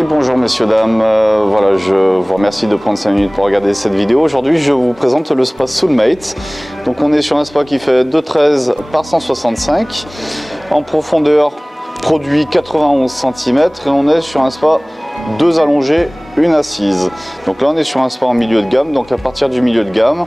Bonjour messieurs, dames, euh, voilà, je vous remercie de prendre 5 minutes pour regarder cette vidéo. Aujourd'hui, je vous présente le spa Soulmate. Donc on est sur un spa qui fait 2,13 par 165. En profondeur, produit 91 cm et on est sur un spa deux allongés, une assise. Donc là, on est sur un spa en milieu de gamme. Donc à partir du milieu de gamme,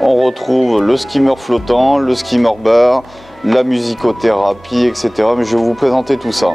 on retrouve le skimmer flottant, le skimmer bar, la musicothérapie, etc. Mais je vais vous présenter tout ça.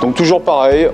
Donc toujours pareil,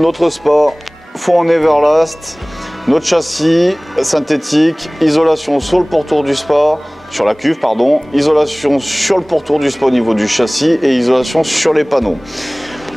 notre spa fond en Everlast, notre châssis synthétique, isolation sur le pourtour du spa, sur la cuve pardon, isolation sur le pourtour du spa au niveau du châssis et isolation sur les panneaux.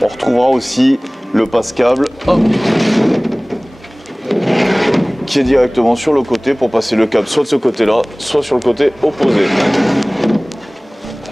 On retrouvera aussi le passe-câble qui est directement sur le côté pour passer le câble soit de ce côté-là, soit sur le côté opposé.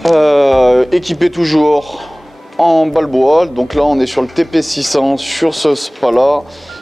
Euh, équipé toujours en balboa, donc là on est sur le TP600 sur ce spa là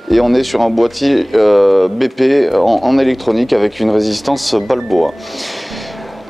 et on est sur un boîtier euh, BP en, électronique avec une résistance balboa.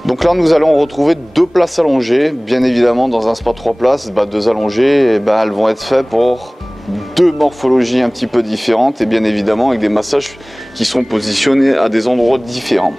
Donc là nous allons retrouver deux places allongées, bien évidemment dans un spa 3 places, bah, deux allongées, et ben, elles vont être faites pour deux morphologies un petit peu différentes et bien évidemment avec des massages qui sont positionnés à des endroits différents.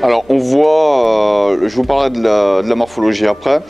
Alors on voit, euh, je vous parlerai de la, morphologie après.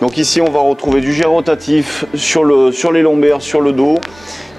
Donc ici on va retrouver du jet rotatif sur, le, sur les lombaires, sur le dos.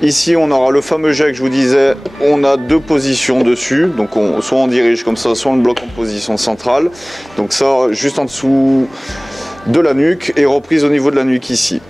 Ici on aura le fameux jet que je vous disais, on a deux positions dessus. Donc soit on dirige comme ça, soit on le bloque en position centrale. Donc ça juste en dessous de la nuque et reprise au niveau de la nuque ici.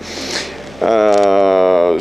Euh,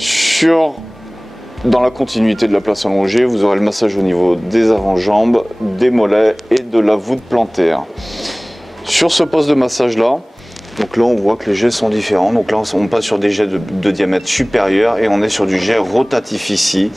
dans la continuité de la place allongée, vous aurez le massage au niveau des avant-jambes, des mollets et de la voûte plantaire. Sur ce poste de massage là, donc là, on voit que les jets sont différents. Donc là, on passe sur des jets de, diamètre supérieur et on est sur du jet rotatif ici.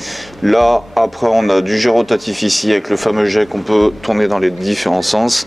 Là, après, on a du jet rotatif ici avec le fameux jet qu'on peut tourner dans les différents sens.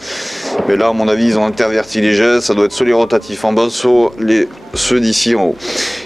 Mais là, à mon avis, ils ont interverti les jets. Ça doit être soit les rotatifs en bas, soit les, ceux d'ici en haut.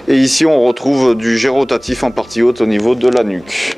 Et ici, on retrouve du jet rotatif en partie haute au niveau de la nuque.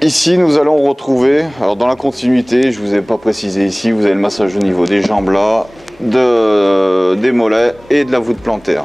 Ici, nous allons retrouver, alors dans la continuité, je ne vous ai pas précisé ici, vous avez le massage au niveau des jambes là, de, des mollets et de la voûte plantaire.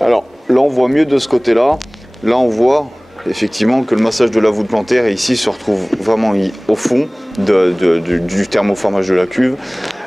Alors là on voit mieux de ce côté là. Là on voit effectivement que le massage de la voûte plantaire ici se retrouve vraiment au fond du thermoformage de la cuve.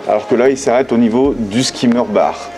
Alors que là il s'arrête au niveau du skimmer bar.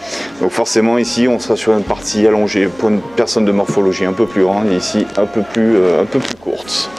Donc forcément ici on sera sur une partie allongée pour une personne de morphologie un peu plus grande et ici un peu plus, euh, un peu plus courte.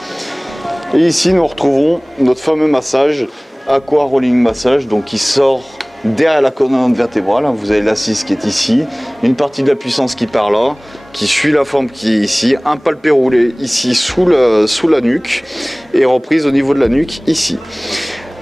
Et ici nous retrouvons notre fameux massage Aqua Rolling Massage donc qui sort Derrière la colonne vertébrale, vous avez l'assise qui est ici, une partie de la puissance qui part là, qui suit la forme qui est ici, un palpé roulé ici sous, sous la nuque et reprise au niveau de la nuque ici.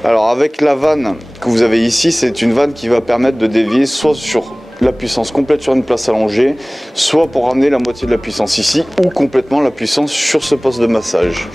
Alors avec la vanne que vous avez ici, c'est une vanne qui va permettre de dévier soit sur la puissance complète sur une place allongée, soit pour ramener la moitié de la puissance ici, ou complètement la puissance sur ce poste de massage.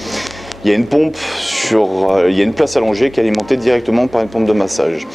Il y a une pompe sur, euh, il y a une place allongée qui est alimentée directement par une pompe de massage.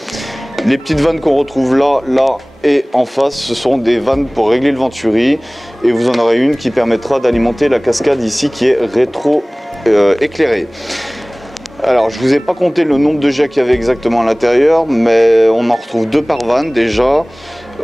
Les petites vannes qu'on retrouve là, là et en face, ce sont des vannes pour régler le venturi. Et vous en aurez une qui permettra d'alimenter la cascade ici qui est rétro-éclairée. Euh, Alors, je ne vous ai pas compté le nombre de jets qu'il y avait exactement à l'intérieur, mais on en retrouve deux par vanne déjà.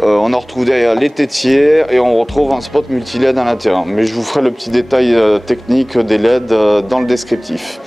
Euh, on en retrouve derrière les tétières et on retrouve un spot multi-LED à l'intérieur. Mais je vous ferai le petit détail euh, technique des LED dans le descriptif.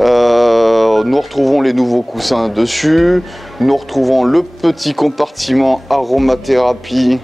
nous retrouvons les nouveaux coussins dessus. Nous retrouvons le petit compartiment aromathérapie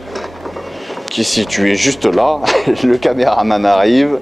qui est situé juste là. le caméraman arrive.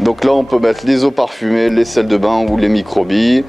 Donc là, on peut mettre les eaux parfumées, les sels de bain ou les microbilles.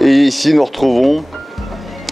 Et ici, nous retrouvons...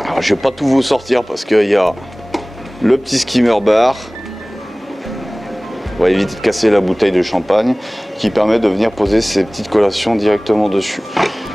Alors, je ne vais pas tout vous sortir parce qu'il y a le petit skimmer bar. On va éviter de casser la bouteille de champagne qui permet de venir poser ses petites collations directement dessus.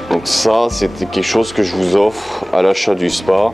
Donc ça, c'était quelque chose que je vous offre à l'achat du spa.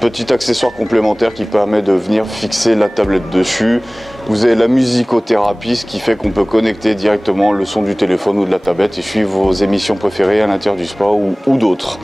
Petit accessoire complémentaire qui permet de venir fixer la tablette dessus. Vous avez la musicothérapie, ce qui fait qu'on peut connecter directement le son du téléphone ou de la tablette et suivre vos émissions préférées à l'intérieur du spa ou, d'autres.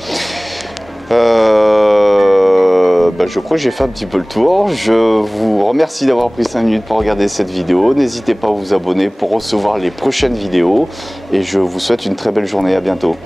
Euh, bah, je crois que j'ai fait un petit peu le tour. Je vous remercie d'avoir pris 5 minutes pour regarder cette vidéo. N'hésitez pas à vous abonner pour recevoir les prochaines vidéos. Et je vous souhaite une très belle journée. À bientôt.